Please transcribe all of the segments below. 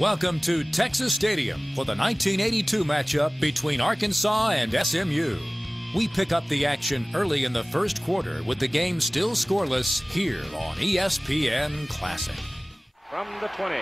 Welcome to Texas Stadium for the 1982 matchup between Arkansas and SMU. We pick up the action early in the first quarter with the game still scoreless here on ESPN Classic. From the 20,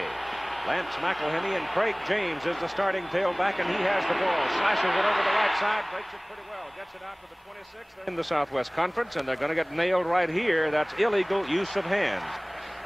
Lance McIlhenny and Craig James is the starting tailback, and he has the ball. Slashes it over the right side, breaks it pretty well, gets it out to the 26th in the Southwest Conference, and they're going to get nailed right here. That's illegal use of hands.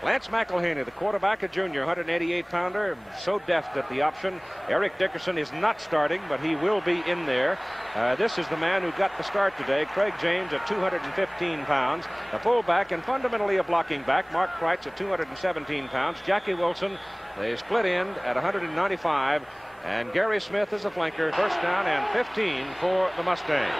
Lance McIlhenny, the quarterback, a junior, 188-pounder, so deft at the option. Eric Dickerson is not starting, but he will be in there. Uh, this is the man who got the start today, Craig James at 215 pounds. a fullback and fundamentally a blocking back, Mark Kreitz at 217 pounds. Jackie Wilson, they split end at 195. And Gary Smith is a flanker. First down and 15 for the Mustang.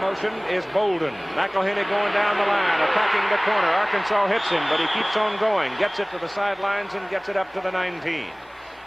Motion is Bolden. McIlhenny going down the line, attacking the corner. Arkansas hits him, but he keeps on going. Gets it to the sidelines and gets it up to the 19.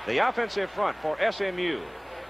The offensive front for SMU.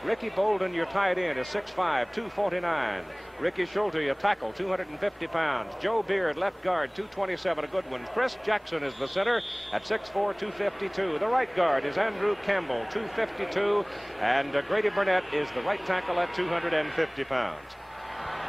Ricky Bolden, your tight end, is 6'5", 249. Ricky Schulte, your tackle, 250 pounds. Joe Beard, left guard, 227, a good one. Chris Jackson is the center at 6'4", 252. The right guard is Andrew Campbell, 252. And uh, Grady Burnett is the right tackle at 250 pounds.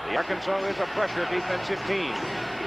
The Arkansas is a pressure defensive team.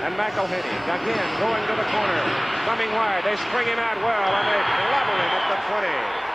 And McIlhenny, again, going to the corner. Coming wide. They spring him out well, and they clobber him at the 20.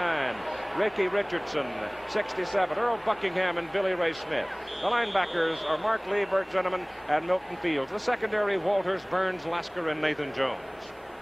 And Ricky Richardson, 67. Earl Buckingham and Billy Ray Smith. The linebackers are Mark Lee, Bert Zinnemann, and Milton Fields. The secondary, Walters, Burns, Lasker, and Nathan Jones.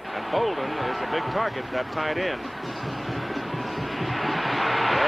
And Bolden is the big target, that tight end.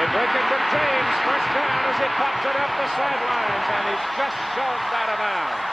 They break it to James. First down as he pops it up the sidelines, and he's just shoved out of bounds.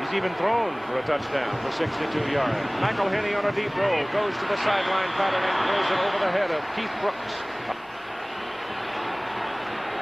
He's even thrown for a touchdown for 62 yards. McIlhenny on a deep roll goes to the sideline pattern and throws it over the head of Keith Brooks.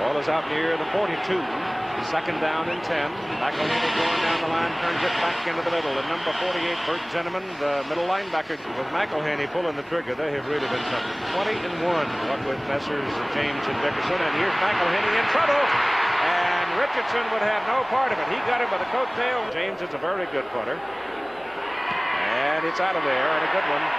Ball is out near the 42. Second down and 10. McIlhenny going down the line, turns it back into the middle. And number 48, Bert Zinnemann, the middle linebacker. With McIlhenny pulling the trigger, they have really been something. 20 and 1. What with Messrs. James and Dickerson. And here's McIlhenny in trouble. And Richardson would have no part of it. He got him by the coattail. James is a very good punter. And it's out of there, and a good one.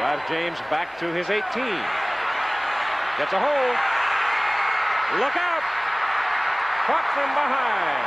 Drives James back to his 18. Gets a hold. Look out! Caught from behind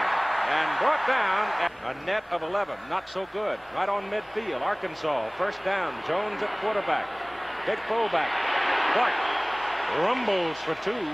and brought down a net of 11. Not so good. Right on midfield. Arkansas, first down. Jones at quarterback. Big fullback. Clark rumbles for two.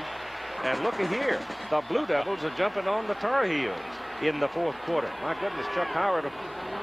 And looky here, the Blue Devils are jumping on the Tar Heels in the fourth quarter. My goodness, Chuck Howard,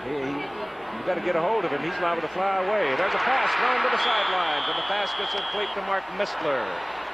he, you got to get a hold of him. He's liable to fly away. There's a pass thrown to the sidelines, and the pass gets complete to Mark Mistler.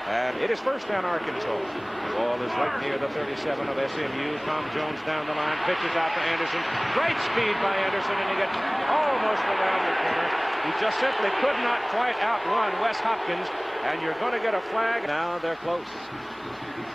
And it is first down Arkansas. The ball is right near the 37 of SMU. Tom Jones down the line, pitches out to Anderson. Great speed by Anderson, and he gets almost around the corner. He just simply could not quite outrun Wes Hopkins, and you're going to get a flag. Now they're close.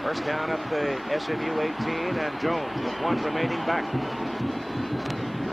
First down at the SMU 18, and Jones with one remaining back.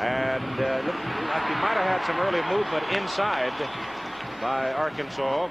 And uh, looked like he might have had some early movement inside by Arkansas.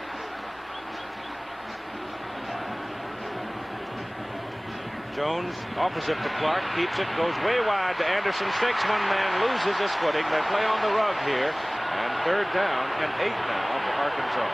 Jones opposite to Clark, keeps it, goes way wide to Anderson, shakes one man, loses his footing. They play on the rug here. And third down and eight now for Arkansas.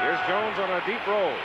Here's Jones on a deep roll.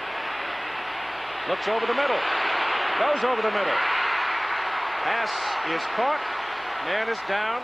Looks over the middle. Goes over the middle. Pass is caught. Man is down.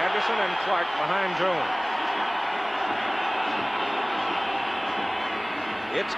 Anderson and Clark behind Jones. It's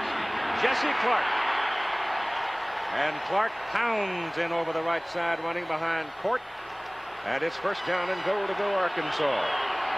Jesse Clark. And Clark pounds in over the right side, running behind Court. And it's first down and goal to go Arkansas.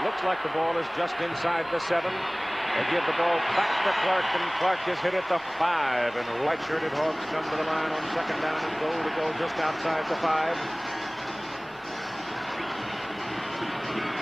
Looks like the ball is just inside the seven. They give the ball back to Clark, and Clark is hit at the five. And the white-shirted Hogs come to the line on second down and goal to go just outside the five.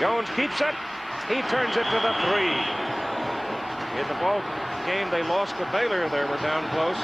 Jones keeps it. He turns it to the three. In the ball game they lost to Baylor. They were down close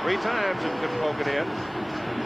three times and couldn't poke it in.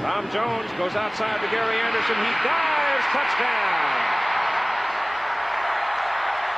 Tom Jones goes outside to Gary Anderson. He dives. Touchdown.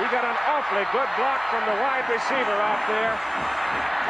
He got an awfully good block from the wide receiver out there.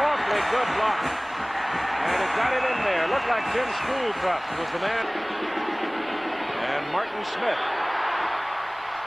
Awfully good block. And it got it in there. Looked like Jim Schoolcraft was the man. And Martin Smith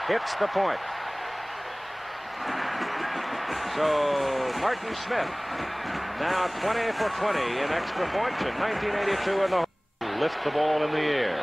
hits the point. So Martin Smith now 20 for 20 in extra points in 1982 in the lift the ball in the air.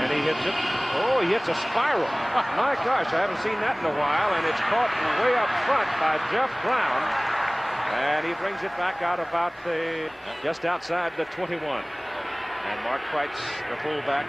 And he hits it. Oh, he hits a spiral. My gosh, I haven't seen that in a while. And it's caught way up front by Jeff Brown. And he brings it back out about the, just outside the 21. And Mark Price, the fullback,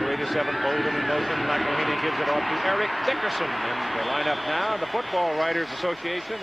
number 87, Bolden in motion. McIlhenny gives it off to Eric Dickerson. And the lineup now, the Football Writers Association.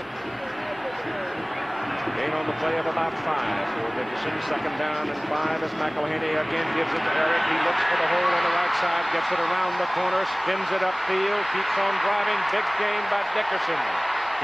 Gain on the play of about five for Dickerson. Second down and five as McIlhenny again gives it to Eric. He looks for the hole on the right side, gets it around the corner, spins it upfield, keeps on driving. Big gain by Dickerson.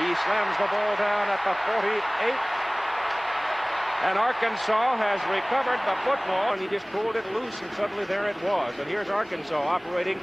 He slams the ball down at the 48. And Arkansas has recovered the football, and he just pulled it loose, and suddenly there it was. And here's Arkansas operating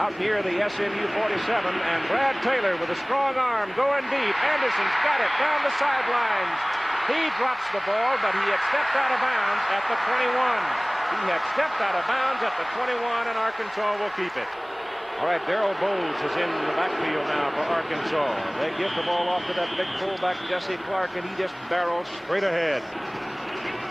out near the SMU 47, and Brad Taylor with a strong arm going deep. Anderson's got it down the sidelines. He drops the ball, but he had stepped out of bounds at the 21. He had stepped out of bounds at the 21, and Arkansas will keep it. All right, Darrell Bowles is in the backfield now for Arkansas. They give the ball off to that big fullback, Jesse Clark, and he just barrels straight ahead.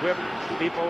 Swift people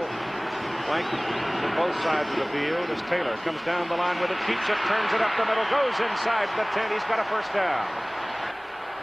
flank from both sides of the field as Taylor comes down the line with it, keeps it, turns it up the middle, goes inside the 10. He's got a first down.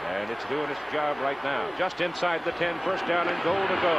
And it's doing its job right now. Just inside the 10, first down and goal to go.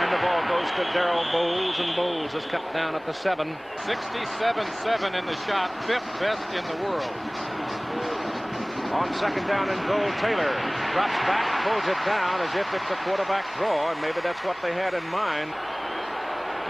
And the ball goes to Darrell Bowles, and Bowles is cut down at the 7. 67-7 in the shot, fifth best in the world. On second down and goal, Taylor drops back, pulls it down as if it's a quarterback draw, and maybe that's what they had in mind.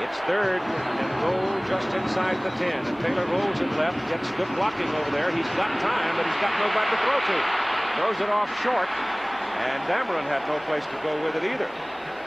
It's third and goal just inside the 10. And Taylor rolls it left, gets good blocking over there. He's got time, but he's got nobody to throw to. Throws it off short, and Dameron had no place to go with it either.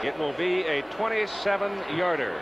It will be a 27-yarder.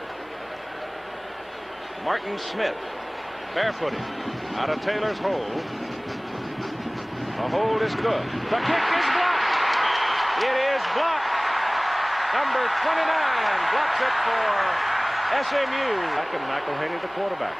Martin Smith, barefooted, out of Taylor's hole. The hold is good. The kick is blocked. It is blocked. Number 29 blocks it for SMU. Back and McIlhenny, the quarterback.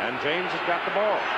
And James has got the ball.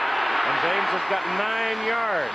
And James has got nine yards.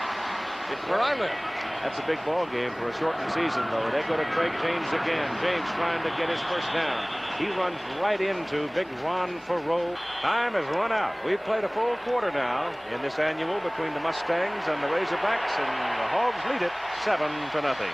It's where I live. That's a big ball game for a shortened season, though. They go to Craig James again. James trying to get his first down. He runs right into big Ron Faurot. Time has run out. We've played a full quarter now in this annual between the Mustangs and the Razorbacks, and the Hogs lead it seven to nothing.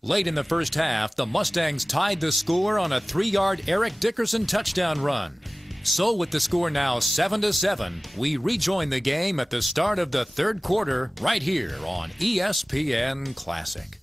Late in the first half, the Mustangs tied the score on a three-yard Eric Dickerson touchdown run. So with the score now 7 to 7, we rejoin the game at the start of the third quarter right here on ESPN Classic.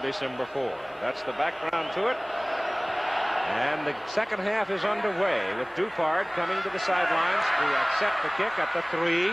December 4. That's the background to it. And the second half is underway with Dupard coming to the sidelines to accept the kick at the three.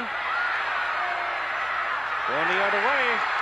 Going the other way.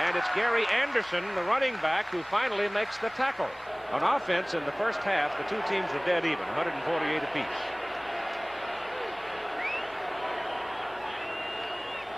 And it's Gary Anderson, the running back, who finally makes the tackle. On offense in the first half, the two teams were dead even, 148 apiece.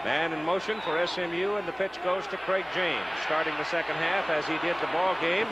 Man in motion for SMU, and the pitch goes to Craig James, starting the second half as he did the ball game,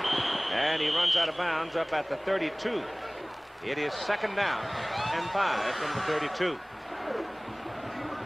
and he runs out of bounds up at the 32. It is second down and five from the 32.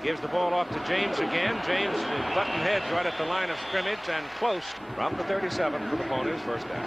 Gives the ball off to James again. James button heads right at the line of scrimmage and close from the 37 for the Ponies first down.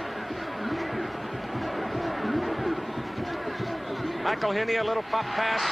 McIlhenny, a little pop pass.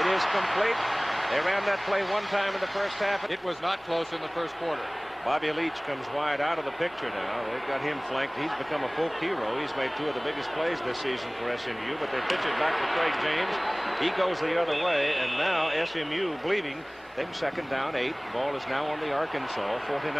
It is complete. They ran that play one time in the first half. It was not close in the first quarter. Bobby Leach comes wide out of the picture now. They've got him flanked. He's become a folk hero. He's made two of the biggest plays this season for SMU, but they pitch it back to Craig James. He goes the other way, and now SMU bleeding. They second down eight. Ball is now on the Arkansas 49.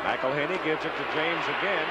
McIlhenny gives it to James again.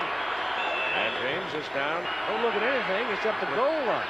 And James is down. Don't look at anything except the goal line.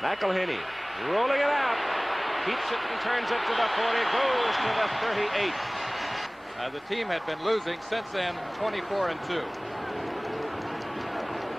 McIlhenny rolling it out. Keeps it and turns it to the 40. Goes to the 38. Uh, the team had been losing since then 24 and 2.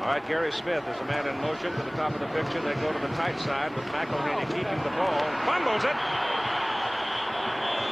All right, Gary Smith is a man in motion to the top of the picture. They go to the tight side with McIlhenny keeping the ball. Fumbles it.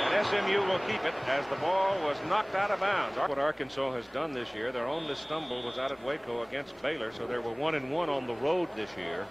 And SMU will keep it as the ball was knocked out of bounds. What Arkansas has done this year, their only stumble was out at Waco against Baylor, so they were one and one on the road this year.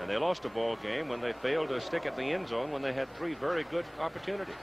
And they lost a ball game when they failed to stick at the end zone when they had three very good opportunities.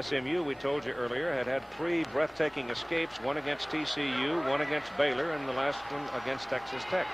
SMU, we told you earlier, had had three breathtaking escapes, one against TCU, one against Baylor, and the last one against Texas Tech.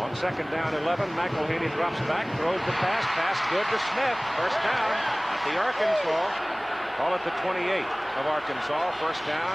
On second down 11, McIlhenny drops back, throws the pass, pass good to Smith. First down at the Arkansas. Call it the 28 of Arkansas. First down.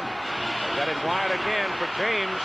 They got it wide again for James.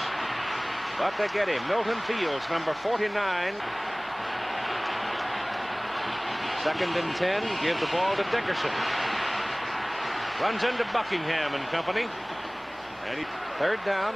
But they get him. Milton Fields, number 49. Second and 10. Give the ball to Dickerson. Runs into Buckingham and company. And he, third down.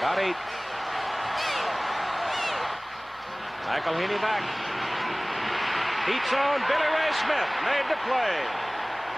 Got eight. McIlhenny back. Heats on. Billy Ray Smith made the play.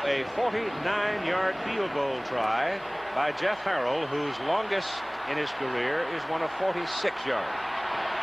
A 49-yard field goal try by Jeff Harrell, whose longest in his career is one of 46 yards.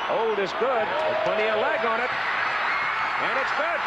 Hold is good. Plenty of leg on it. And it's good.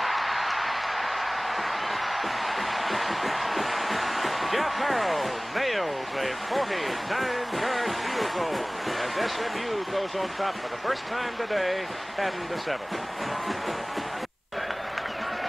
Jeff Harrell nails a 49-yard field goal as SMU goes on top for the first time today, 10 to 7.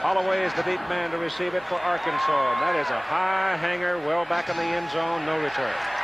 Holloway is the deep man to receive it for Arkansas. And that is a high hanger, well back in the end zone, no return.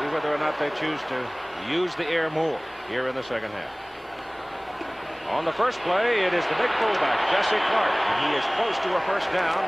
See whether or not they choose to use the air more here in the second half. On the first play, it is the big fullback, Jesse Clark. He is close to a first down.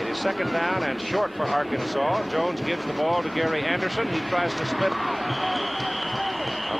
It is second down and short for Arkansas. Jones gives the ball to Gary Anderson. He tries to split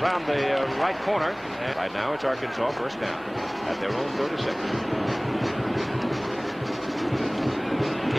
around the uh, right corner. And right now, it's Arkansas first down at their own 36.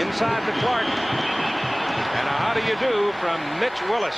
Inside to Clark. And how do you do from Mitch Willis.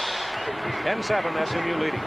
10-7 SMU leading.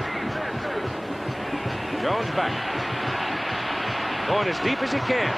Jones back. Going as deep as he can.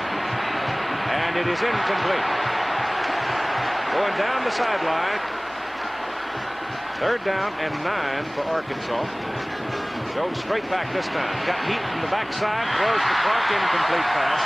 And it is incomplete. Going down the sideline. Third down and nine for Arkansas. Jones straight back this time. Got heat from the backside. Throws the Clark incomplete pass.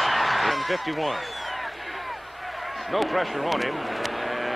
In 51. No pressure on him.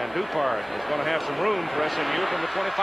And Dupard is going to have some room for SMU from the 25.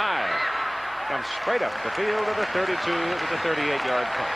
Comes straight up the field to the 32 with the 38-yard punt.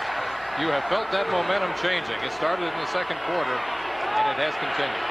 You have felt that momentum changing. It started in the second quarter, and it has continued.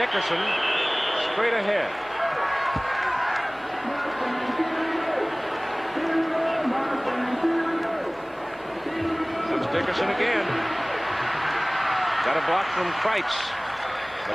Dickerson straight ahead. Comes Dickerson again. Got a block from Kreitz.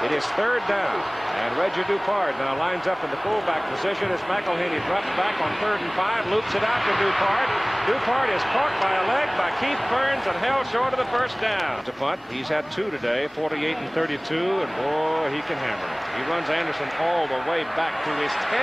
It is third down. And Reggie Dupard now lines up in the fullback position as McIlhenny drops back on third and five, loops it out to Dupard. Dupard is caught by a leg by Keith Burns and held short of the first down. To punt, he's had two today, 48 and 32, and boy, he can hammer it. He runs Anderson all the way back to his 10.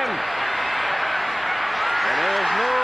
And there's no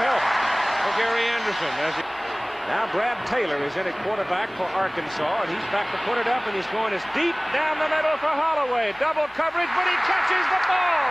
help for Gary Anderson as he now Brad Taylor is in at quarterback for Arkansas, and he's back to put it up, and he's going as deep down the middle for Holloway. Double coverage, but he catches the ball.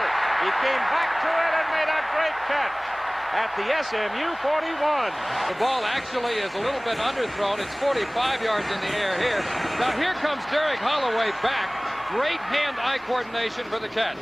He came back to it and made a great catch at the SMU 41. The ball actually is a little bit underthrown. It's 45 yards in the air here. Now here comes Derek Holloway back. Great hand-eye coordination for the catch.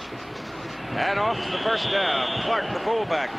And off to the first down. Clark, the fullback.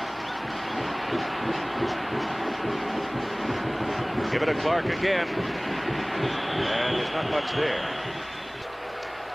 Give it to Clark again. And there's not much there.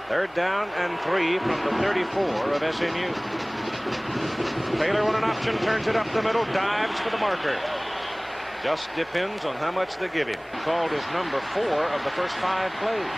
Third down and three from the 34 of SMU. Taylor on an option, turns it up the middle, dives for the marker. Just depends on how much they give him. Called his number four of the first five plays.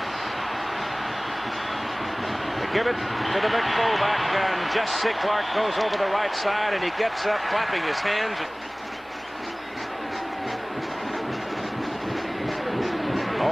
They give it to the big fullback, and Jesse Clark goes over the right side, and he gets up, clapping his hands.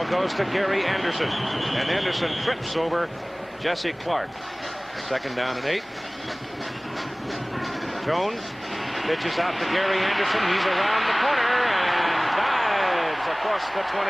Goes to Gary Anderson. And Anderson trips over Jesse Clark. Second down and eight. Jones pitches out to Gary Anderson. He's around the corner and dives across the 20,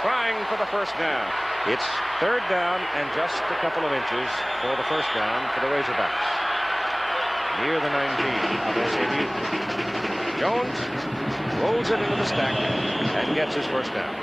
trying for the first down. It's third down and just a couple of inches for the first down for the Razorbacks. Near the 19 of SMU. Jones rolls it into the stack and gets his first down.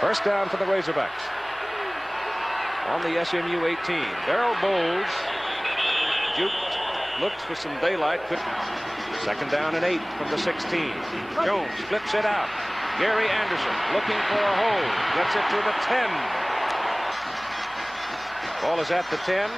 First down for the Razorbacks. on the SMU 18. Darrell Bowles juked, looked for some daylight. Second down and eight from the 16. Jones flips it out. Gary Anderson looking for a hole. Gets it to the 10. Ball is at the 10.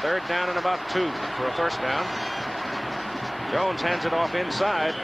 Third down and about two for a first down. Jones hands it off inside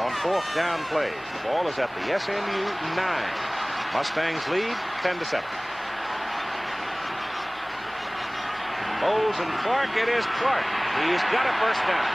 on fourth down play. The ball is at the SMU 9. Mustangs lead 10 to 7. Bowles and Clark. It is Clark. He's got a first down.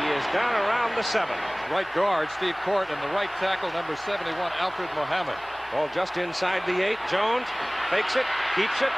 He is down around the seven. Right guard, Steve Court, and the right tackle, number 71, Alfred Mohammed. Ball just inside the eight. Jones fakes it, keeps it,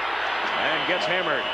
and gets hammered.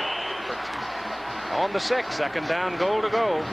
On the six, second down, goal to go.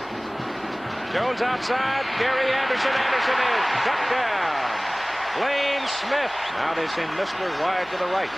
Jones outside. Gary Anderson. Anderson is cut down. Lane Smith. Now they send Missler wide to the right.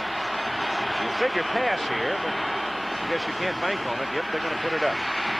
You figure pass here, but I guess you can't bank on it. Yep, they're going to put it up.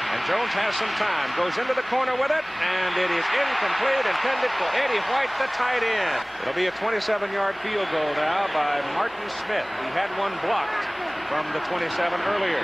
And Jones has some time. Goes into the corner with it, and it is incomplete. Intended for Eddie White, the tight end. It'll be a 27-yard field goal now by Martin Smith. He had one blocked from the 27 earlier.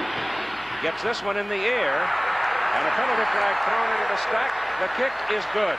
Gets this one in the air, and a penalty flag thrown into the stack. The kick is good.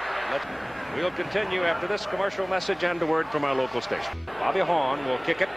We'll continue after this commercial message and a word from our local station. Bobby Hahn will kick it.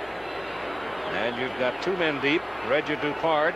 And you've got two men deep, Reggie Dupard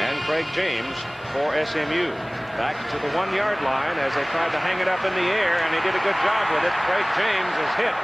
and Craig James for SMU. Back to the one-yard line as they tried to hang it up in the air, and he did a good job with it. Craig James is hit.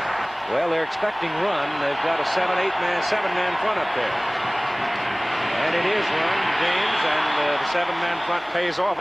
Well, they're expecting run. They've got a seven, eight man, seven man front up there. And it is run, James, and uh, the seven man front pays off.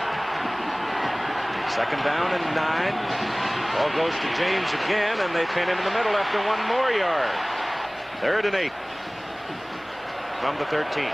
Second down and nine. Ball goes to James again, and they pin him in the middle after one more yard. Third and eight from the 13.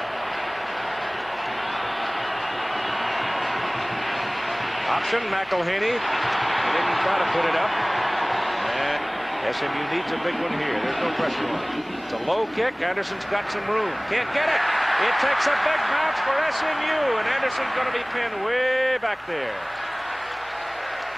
Option, McIlhenny. He didn't try to put it up. And SMU needs a big one here. There's no pressure on it. It's a low kick. Anderson's got some room. Can't get it. It takes a big bounce for SMU, and Anderson's going to be pinned way back there.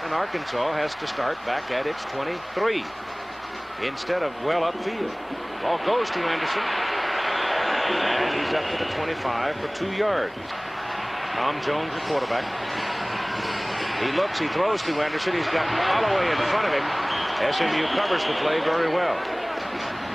And Arkansas has to start back at its 23 instead of well upfield. Ball goes to Anderson. And he's up to the 25 for two yards. Tom Jones, the quarterback. He looks, he throws to Anderson. He's got Holloway in front of him. SMU covers the play very well.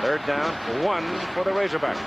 Third down, one for the Razorbacks.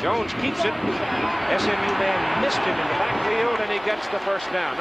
Jones keeps it. SMU man missed him in the backfield, and he gets the first down.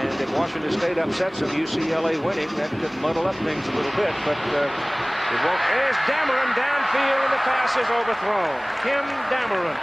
And if Washington State upsets them, UCLA winning, that could muddle up things a little bit, but uh, it won't. There's Dameron downfield, and the pass is overthrown. Kim Dameron.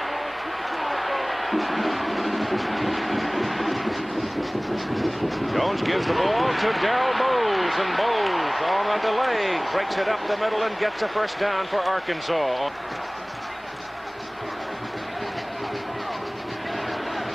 Jones gives the ball to Darrell Bowles, and Bowles on a delay breaks it up the middle and gets a first down for Arkansas.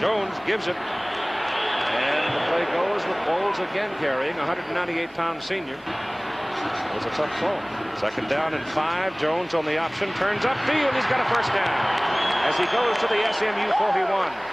Jones gives it. And the play goes with Bowles again carrying 198-pound senior. It was a tough call. Second down and five. Jones on the option. Turns upfield. He's got a first down as he goes to the SMU 41.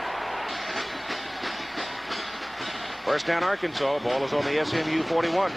First down Arkansas. Ball is on the SMU 41.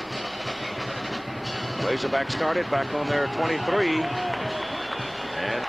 Razorback started back on their 23. And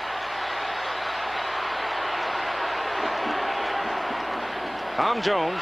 Tom Jones.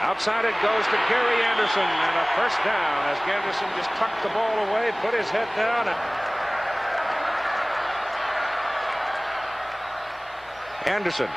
Outside it goes to Gary Anderson and a first down as Anderson just tucked the ball away, put his head down. And Anderson,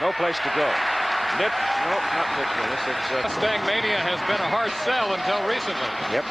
no place to go. Nip, nope, not Nicholas. It's uh, Mustang Mania has been a hard sell until recently. Yep.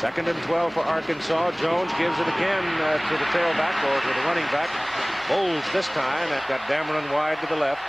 Second and 12 for Arkansas. Jones gives it again uh, to the tailback or to the running back. Bowles this time. That got Dameron wide to the left.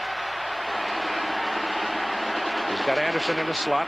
He's got Anderson in the slot.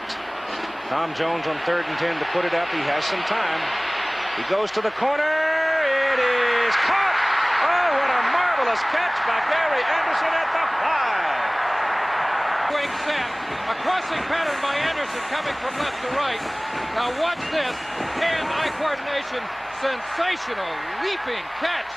Tom Jones on third and 10 to put it up. He has some time. He goes to the corner. It is caught. Oh, what a marvelous catch by Gary Anderson at the five. Set. A crossing pattern by Anderson coming from left to right. Now watch this. Hand-eye coordination. Sensational leaping catch.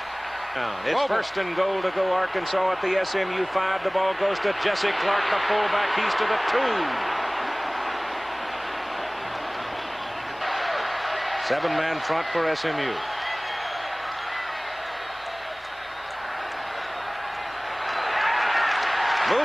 Now, it's Over. first and goal to go Arkansas at the SMU 5. The ball goes to Jesse Clark, the fullback. He's to the 2. Seven-man front for SMU.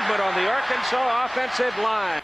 Movement on the Arkansas offensive line.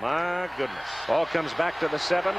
My goodness. Ball comes back to the seven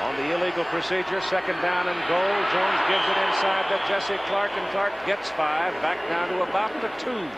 on the illegal procedure. Second down and goal. Jones gives it inside to Jesse Clark, and Clark gets five. Back down to about the two.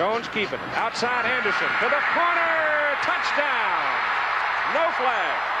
Jones keeping it. Outside Anderson to the corner. Touchdown. No flag.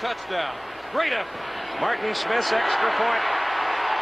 Touchdown. Great effort. Martin Smith's extra point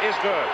is good.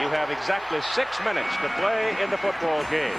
You have exactly six minutes to play in the football game.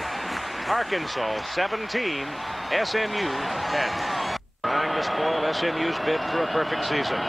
Arkansas 17, SMU 10. Trying to spoil SMU's bid for a perfect season.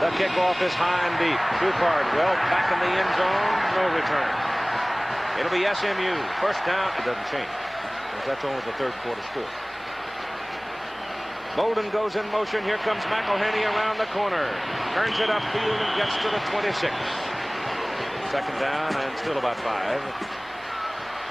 The kickoff is high and deep. Trufard well back in the end zone. No return. It'll be SMU. First down. It doesn't change. That's only the third quarter score. Bolden goes in motion. Here comes McIlhenny around the corner. Turns it upfield and gets to the 26. Second down and still about five.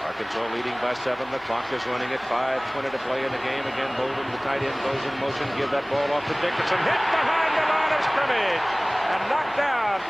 Arkansas leading by seven. The clock is running at 5.20 to play in the game. Again, Bolden, the tight end, goes in motion. Give that ball off to Dickerson. Hit behind the line of scrimmage and knocked down.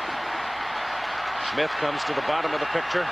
Smith comes to the bottom of the picture.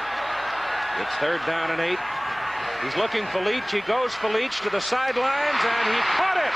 It's third down and eight. He's looking for Leach. He goes for Leach to the sidelines, and he caught it.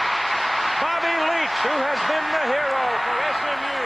Bobby Leach, who has been the hero for SMU.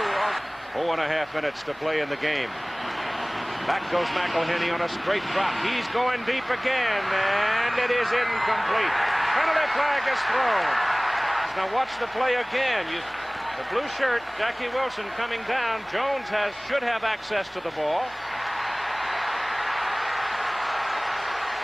Four and a half minutes to play in the game. Back goes McIlhenny on a straight drop. He's going deep again, and it is incomplete. Penalty flag is thrown. Now watch the play again. You, the blue shirt, Jackie Wilson coming down. Jones has should have access to the ball.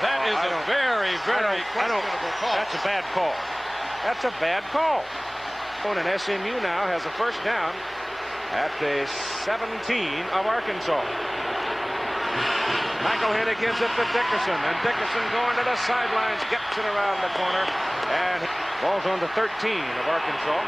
That oh, a very, very questionable call. That's a bad call. That's a bad call. And SMU now has a first down at the 17 of Arkansas. Michael McIlhenny gives it to Dickerson, and Dickerson going to the sidelines, gets it around the corner, and ball's on the 13 of Arkansas.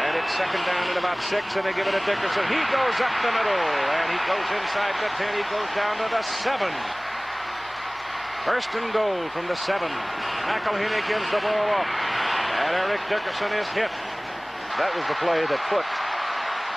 And it's second down at about six, and they give it to Dickerson. He goes up the middle, and he goes inside the 10. He goes down to the seven. First and goal from the seven. McIlhenny gives the ball up. And Eric Dickerson is hit. That was the play that put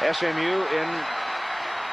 SMU in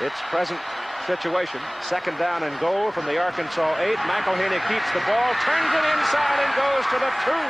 its present situation. Second down and goal from the Arkansas eight. McIlhenny keeps the ball, turns it inside and goes to the two.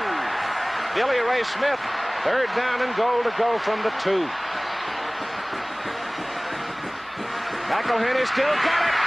Billy Ray Smith, third down and goal to go from the two. McIlhenny still got it.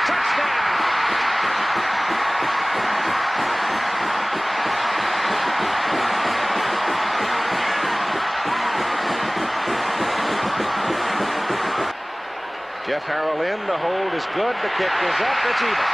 Jeff Harrell in. The hold is good. The kick is up. It's even.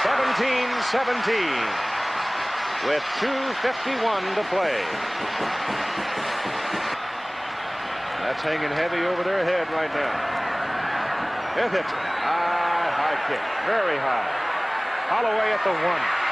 17-17 with 2.51 to play. That's hanging heavy over their head right now. It hits it. High, high kick. Very high. Holloway at the one.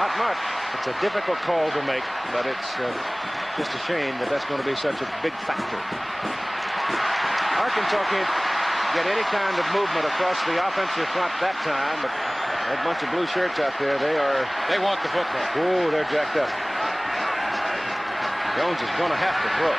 Not much. It's a difficult call to make, but it's uh, just a shame that that's going to be such a big factor. Arkansas can't get any kind of movement across the offensive front that time, but that bunch of blue shirts out there, they are... They want the football. Oh, they're jacked up. Jones is going to have to throw.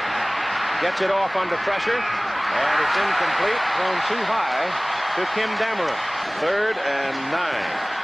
Gets it off under pressure, and it's incomplete, thrown too high to Kim Dameron. Third and nine.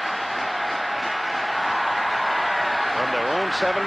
Their own 17.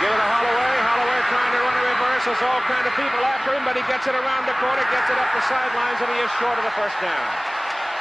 Give it to Holloway. Holloway trying to run a reverse. There's all kind of people after him, but he gets it around the corner, gets it up the sidelines, and he is short of the first down.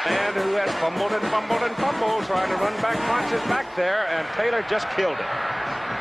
Man who has fumbled and fumbled and fumbled, trying to run back, punches back there, and Taylor just killed it.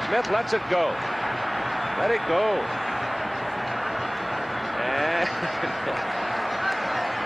Smith lets it go. Let it go. And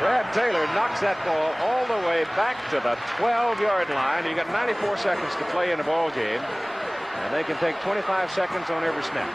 Brad Taylor knocks that ball all the way back to the 12-yard line. You got 94 seconds to play in a ball game. And they can take 25 seconds on every snap.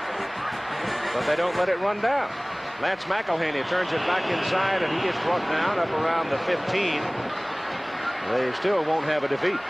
But they don't let it run down. Lance McIlhenny turns it back inside, and he gets brought down up around the 15. They still won't have a defeat.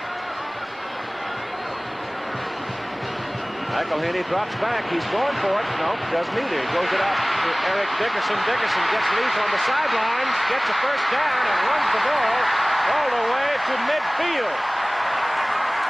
McIlhenny drops back. He's going for it. No, doesn't either. He goes it out to Eric Dickerson. Dickerson gets loose on the sidelines, gets a first down, and runs the ball all the way to midfield.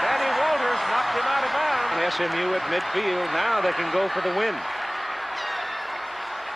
Danny Walters knocked him out of bounds. SMU at midfield. Now they can go for the win.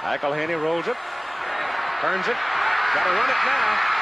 McIlhenny rolls it, turns it, got to run it now.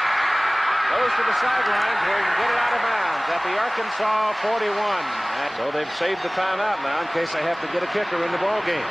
Goes to the sidelines where he can get it out of bounds at the Arkansas 41. And so they've saved the timeout now in case they have to get a kicker in the ball game.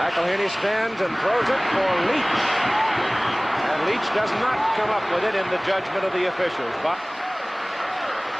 McIlhenny stands and throws it for Leach. And Leach does not come up with it in the judgment of the officials. But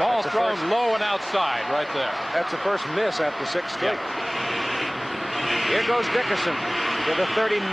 Ball thrown first- low and outside right there. that's the first miss after six straight. Here goes Dickerson to the 39,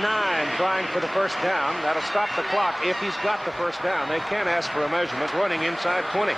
trying for the first down. That'll stop the clock if he's got the first down. They can't ask for a measurement running inside 20.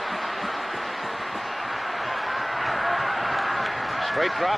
Straight drop.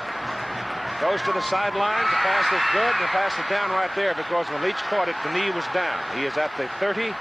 Goes to the sidelines. The pass is good. The pass is down right there because when Leach caught it, the knee was down. He is at the 35.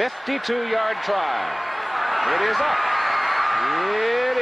52-yard try. It is up. It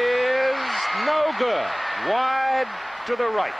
no good. Wide to the right.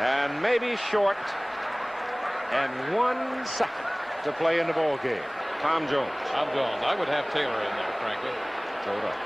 And maybe short. And one second to play in the ball game. Tom Jones. I'm Jones. I would have Taylor in there, frankly. Throw it up.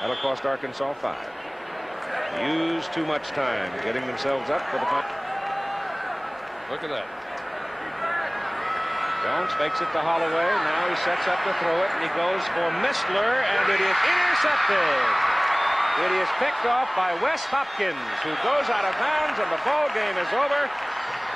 That'll cost Arkansas five. Use too much time getting themselves up for the punt. Look at that. Jones fakes it to Holloway. Now he sets up to throw it, and he goes for Mistler, and it is intercepted. It is picked off by Wes Hopkins, who goes out of bounds, and the ball game is over.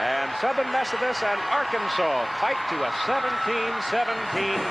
And Southern Methodist and Arkansas fight to a 17-17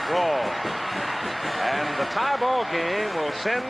draw. And the tie ball game will send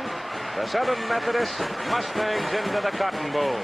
the Southern Methodist Mustangs into the Cotton Bowl.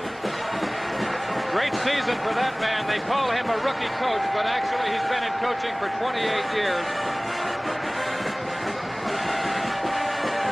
Great season for that man. They call him a rookie coach, but actually he's been in coaching for 28 years.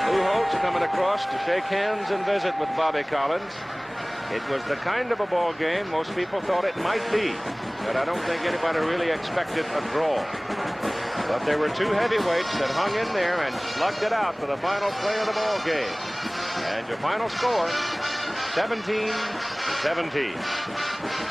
Lou Holtz coming across to shake hands and visit with Bobby Collins. It was the kind of a ball game most people thought it might be, but I don't think anybody really expected a draw. But there were two heavyweights that hung in there and slugged it out for the final play of the ball game. And your final score, 17-17.